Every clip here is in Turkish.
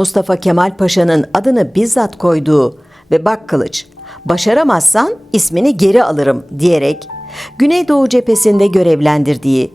Mustafa Kemal Paşa'nın adını bizzat koyduğu ve bak kılıç, başaramazsan ismini geri alırım diyerek Güneydoğu cephesinde görevlendirdiği,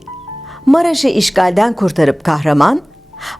Maraş'ı işgalden kurtarıp kahraman,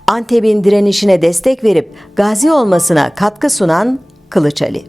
Antep'in direnişine destek verip gazi olmasına katkı sunan Kılıç Ali.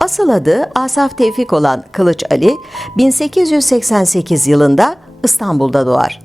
Asıl adı Asaf Tevfik olan Kılıç Ali, 1888 yılında İstanbul'da doğar.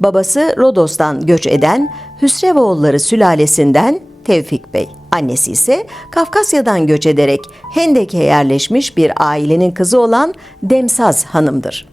Babası Rodos'tan göç eden Hüsrevoğulları sülalesinden Tevfik Bey. Annesi ise Kafkasya'dan göç ederek Hendek'e yerleşmiş bir ailenin kızı olan Demsaz Hanım'dır.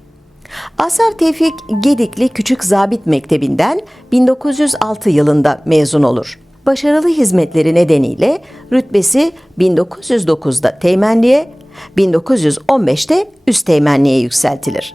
Asaf Tevfik Gedikli Küçük Zabit Mektebi'nden 1906 yılında mezun olur. Başarılı hizmetleri nedeniyle rütbesi 1909'da teğmenliğe, 1915'te üst teğmenliğe yükseltilir.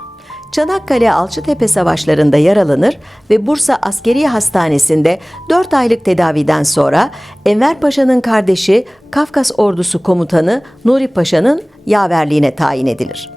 Çanakkale Alçıtepe Savaşları'nda yaralanır ve Bursa Askeri Hastanesi'nde 4 aylık tedaviden sonra Enver Paşa'nın kardeşi Kafkas Ordusu Komutanı Nuri Paşa'nın yaverliğine tayin edilir.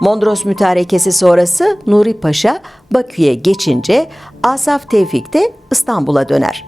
Mondros mütarekesi sonrası Nuri Paşa Bakü'ye geçince Asaf Tevfik de İstanbul'a döner.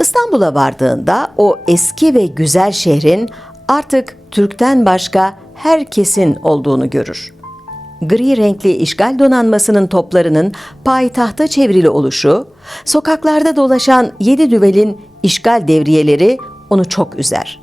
İstanbul'a vardığında o eski ve güzel şehrin artık Türk'ten başka herkesin olduğunu görür. Gri renkli işgal donanmasının toplarının payitahta çevrili oluşu, sokaklarda dolaşan yedi düvelin işgal devriyeleri onu çok üzer.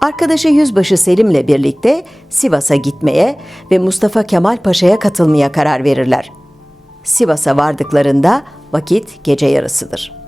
Arkadaşı Yüzbaşı Selim'le birlikte Sivas'a gitmeye ve Mustafa Kemal Paşa'ya katılmaya karar verirler. Sivas'a vardıklarında vakit gece yarısıdır.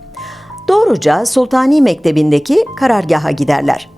Doğruca Sultani Mektebi'ndeki karargaha giderler.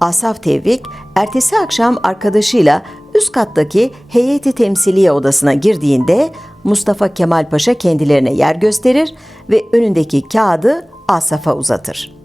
Asaf Tevfik ertesi akşam arkadaşıyla üst kattaki heyeti temsiliye odasına girdiğinde Mustafa Kemal Paşa kendilerine yer gösterir ve önündeki kağıdı Asaf'a uzatır.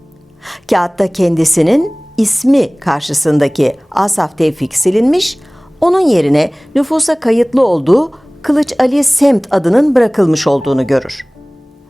Kağıtta kendisinin ismi karşısındaki Asaf Tevfik silinmiş, onun yerine nüfusa kayıtlı olduğu Kılıç Ali Semt adının bırakılmış olduğunu görür.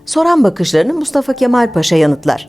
Soran bakışlarını Mustafa Kemal Paşa yanıtlar.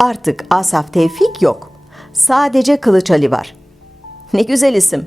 Artık Asaf Tevfik yok. Sadece Kılıç Ali var. Ne güzel isim.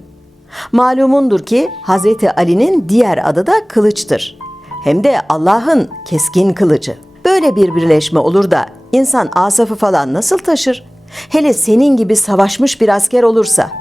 Malumundur ki Hazreti Ali'nin diğer adı da kılıçtır. Hem de Allah'ın keskin kılıcı. Böyle bir birleşme olur da insan Asaf'ı falan nasıl taşır? Hele senin gibi savaşmış bir asker olursa.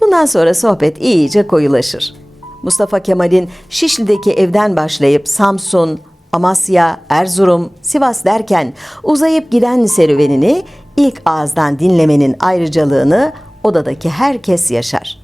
Bundan sonra sohbet iyice koyulaşır. Mustafa Kemal'in Şişli'deki evden başlayıp Samsun, Amasya, Erzurum, Sivas derken uzayıp giden serüvenini ilk ağızdan dinlemenin ayrıcalığını odadaki herkes yaşar.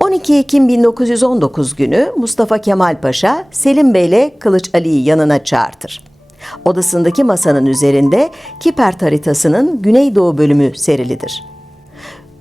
12 Ekim 1919 günü Mustafa Kemal Paşa Selim Bey ile Kılıç Ali'yi yanına çağırtır. Odasındaki masanın üzerinde Kipert haritasının güneydoğu bölümü serilidir.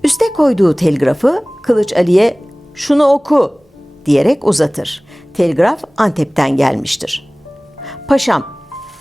Üste koyduğu telgrafı Kılıç Ali'ye şunu oku diyerek uzatır. Telgraf Antep'ten gelmiştir. Paşam,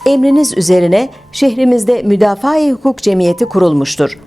emriniz üzerine şehrimizde Müdafaa-i Hukuk Cemiyeti kurulmuştur.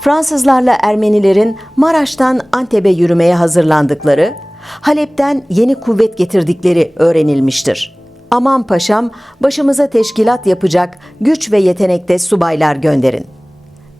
Fransızlarla Ermenilerin Maraş'tan Antep'e yürümeye hazırlandıkları, Halep'ten yeni kuvvet getirdikleri öğrenilmiştir. Aman paşam, başımıza teşkilat yapacak güç ve yetenekte subaylar gönderin.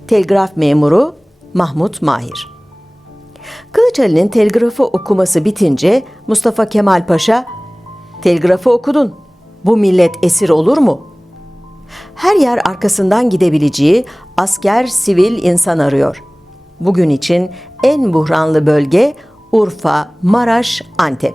Telgraf memuru Mahmut Mahir Kılıç Ali'nin telgrafı okuması bitince Mustafa Kemal Paşa, telgrafı okudun, bu millet esir olur mu? Her yer arkasından gidebileceği asker, sivil insan arıyor. Bugün için en buhranlı bölge Urfa, Maraş, Antep.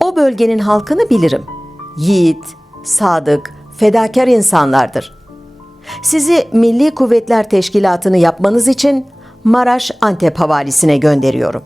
O bölgenin halkını bilirim. Yiğit, sadık, fedakar insanlardır. Sizi Milli Kuvvetler Teşkilatı'nı yapmanız için Maraş Antep havalisine gönderiyorum.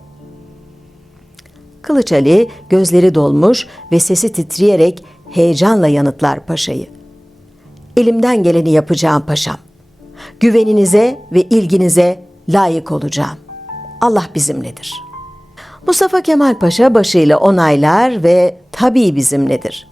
Kılıç Ali gözleri dolmuş ve sesi titreyerek heyecanla yanıtlar paşayı. Elimden geleni yapacağım paşam. Güveninize ve ilginize layık olacağım. Allah bizimledir. Mustafa Kemal Paşa başıyla onaylar ve tabii bizimledir.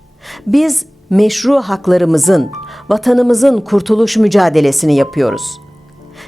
Biz meşru haklarımızın, vatanımızın kurtuluş mücadelesini yapıyoruz.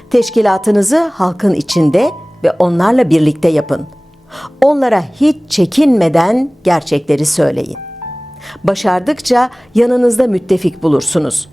Teşkilatınızı halkın içinde ve onlarla birlikte yapın. Onlara hiç çekinmeden gerçekleri söyleyin. Başardıkça yanınızda müttefik bulursunuz.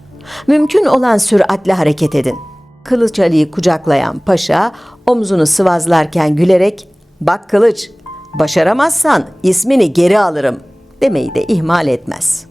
Mümkün olan süratle hareket edin. Kılıç Ali'yi kucaklayan paşa omzunu sıvazlarken gülerek "Bak Kılıç, başaramazsan ismini geri alırım." demeyi de ihmal etmez.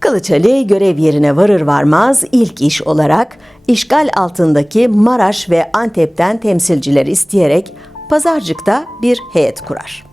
Kılıç Ali görev yerine varır varmaz ilk iş olarak işgal altındaki Maraş ve Antep'ten temsilciler isteyerek Pazarcık'ta bir heyet kurar.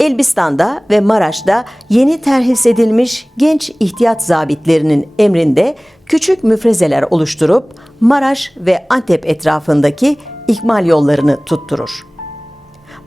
Elbistan'da ve Maraş'ta yeni terhis edilmiş genç ihtiyat zabitlerinin emrinde küçük müfrezeler oluşturup Maraş ve Antep etrafındaki ikmal yollarını tutturur.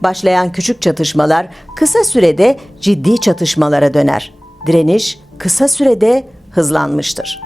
Başlayan küçük çatışmalar kısa sürede ciddi çatışmalara döner. Direniş kısa sürede hızlanmıştır.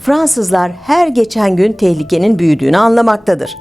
Fransızlar her geçen gün tehlikenin büyüdüğünü anlamaktadır.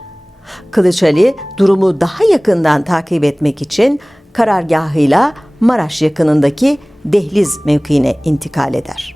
Kılıç Ali durumu daha yakından takip etmek için karargahıyla Maraş yakınındaki Dehliz mevkiine intikal eder.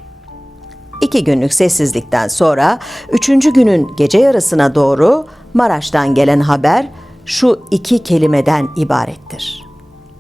İki günlük sessizlikten sonra üçüncü günün gece yarısına doğru Maraş'tan gelen haber şu iki kelimeden ibarettir.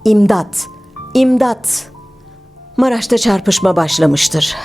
İmdat, imdat. Maraş'ta çarpışma başlamıştır.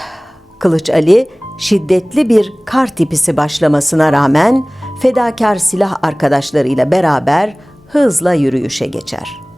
Kılıç Ali şiddetli bir kar tipisi başlamasına rağmen fedakar silah arkadaşlarıyla beraber hızla yürüyüşe geçer.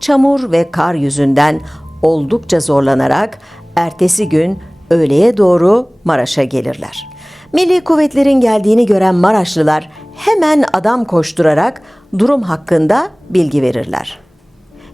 Çamur ve kar yüzünden oldukça zorlanarak ertesi gün öğleye doğru Maraş'a gelirler. Milli kuvvetlerin geldiğini gören Maraşlılar hemen adam koşturarak durum hakkında bilgi verirler.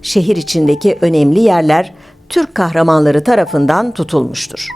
Şehir içindeki önemli yerler Türk kahramanları tarafından tutulmuştur.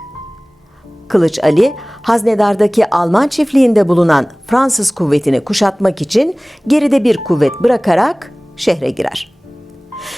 Kılıç Ali, Haznedardaki Alman çiftliğinde bulunan Fransız kuvvetini kuşatmak için geride bir kuvvet bırakarak şehre girer.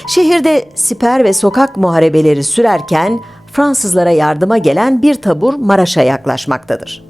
Şehirde siper ve sokak muharebeleri sürerken Fransızlara yardıma gelen bir tabur Maraş'a yaklaşmaktadır.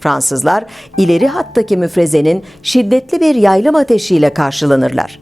Fransızlar ileri hattaki müfrezenin şiddetli bir yaylım ateşiyle karşılanırlar.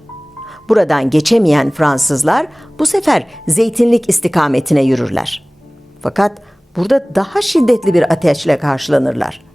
Buradan geçemeyen Fransızlar bu sefer zeytinlik istikametine yürürler. Fakat burada daha şiddetli bir ateşle karşılanırlar.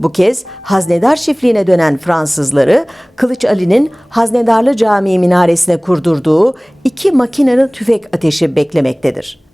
Bu kez Haznedar çiftliğine dönen Fransızları Kılıç Ali'nin Haznedarlı Camii minaresine kurdurduğu iki makinalı tüfek ateşi beklemektedir.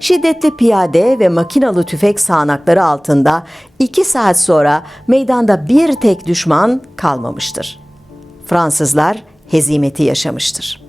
Şiddetli piyade ve makinalı tüfek sağanakları altında iki saat sonra meydanda bir tek düşman kalmamıştır. Fransızlar hezimeti yaşamıştır.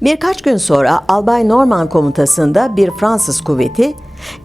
Birkaç gün sonra Albay Norman komutasında bir Fransız kuvveti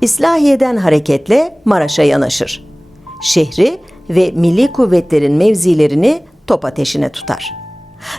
İslahiye'den hareketle Maraş'a yanaşır. Şehri ve milli kuvvetlerin mevzilerini top ateşine tutar.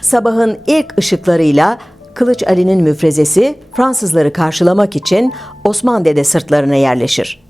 Sabahın ilk ışıklarıyla Kılıç Ali'nin müfrezesi Fransızları karşılamak için Osman Dede sırtlarına yerleşir.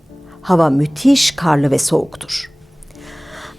Hava müthiş karlı ve soğuktur.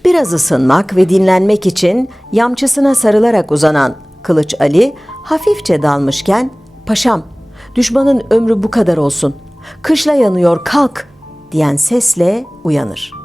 Biraz ısınmak ve dinlenmek için yamçısına sarılarak uzanan Kılıç Ali hafifçe dalmışken "Paşam, düşmanın ömrü bu kadar olsun. Kışla yanıyor, kalk." diyen sesle uyanır.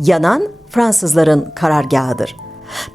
Yanan Fransızların karargahıdır.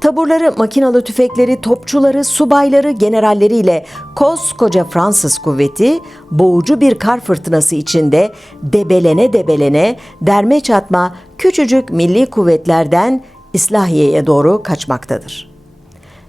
Taburları, makinalı tüfekleri, topçuları, subayları, generalleriyle koskoca Fransız kuvveti boğucu bir kar fırtınası içinde debelene debelene derme çatma küçücük milli kuvvetlerden İslahiye'ye doğru kaçmaktadır.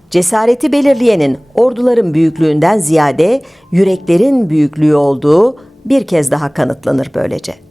Cesareti belirleyenin orduların büyüklüğünden ziyade yüreklerin büyüklüğü olduğu bir kez daha kanıtlanır böylece.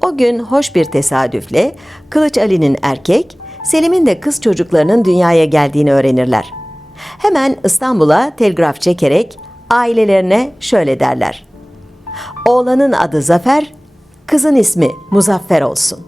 O gün hoş bir tesadüfle Kılıç Ali'nin erkek, Selim'in de kız çocuklarının dünyaya geldiğini öğrenirler. Hemen İstanbul'a telgraf çekerek ailelerine şöyle derler. Oğlanın adı Zafer, kızın ismi Muzaffer olsun.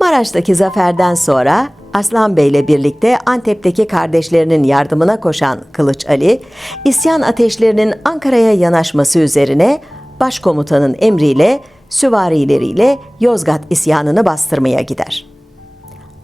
Maraş'taki zaferden sonra Aslan Bey ile birlikte Antep'teki kardeşlerinin yardımına koşan Kılıç Ali, isyan ateşlerinin Ankara'ya yanaşması üzerine başkomutanın emriyle süvarileriyle Yozgat isyanını bastırmaya gider.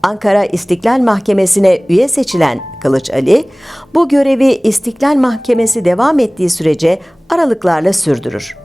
Ankara İstiklal Mahkemesi'ne üye seçilen Kılıç Ali, bu görevi İstiklal Mahkemesi devam ettiği sürece aralıklarla sürdürür.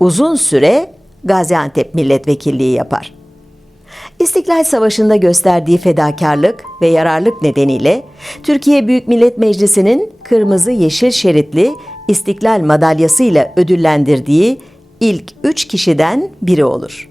Uzun süre Gaziantep milletvekilliği yapar. İstiklal Savaşı'nda gösterdiği fedakarlık ve yararlık nedeniyle Türkiye Büyük Millet Meclisi'nin kırmızı yeşil şeritli İstiklal Madalyası ile ödüllendirdiği ilk üç kişiden biri olur.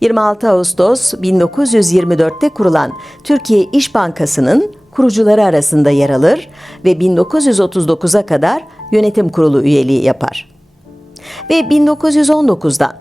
26 Ağustos 1924'te kurulan Türkiye İş Bankası'nın kurucuları arasında yer alır ve 1939'a kadar yönetim kurulu üyeliği yapar. Ve 1919'dan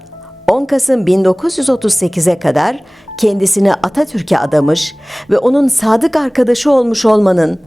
10 Kasım 1938'e kadar kendisini Atatürk'e adamış ve onun sadık arkadaşı olmuş olmanın,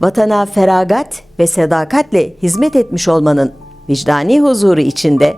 vatana feragat ve sadakatle hizmet etmiş olmanın vicdani huzuru içinde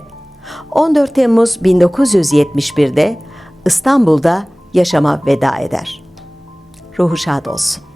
14 Temmuz 1971'de İstanbul'da yaşama veda eder. Ruhu şad olsun.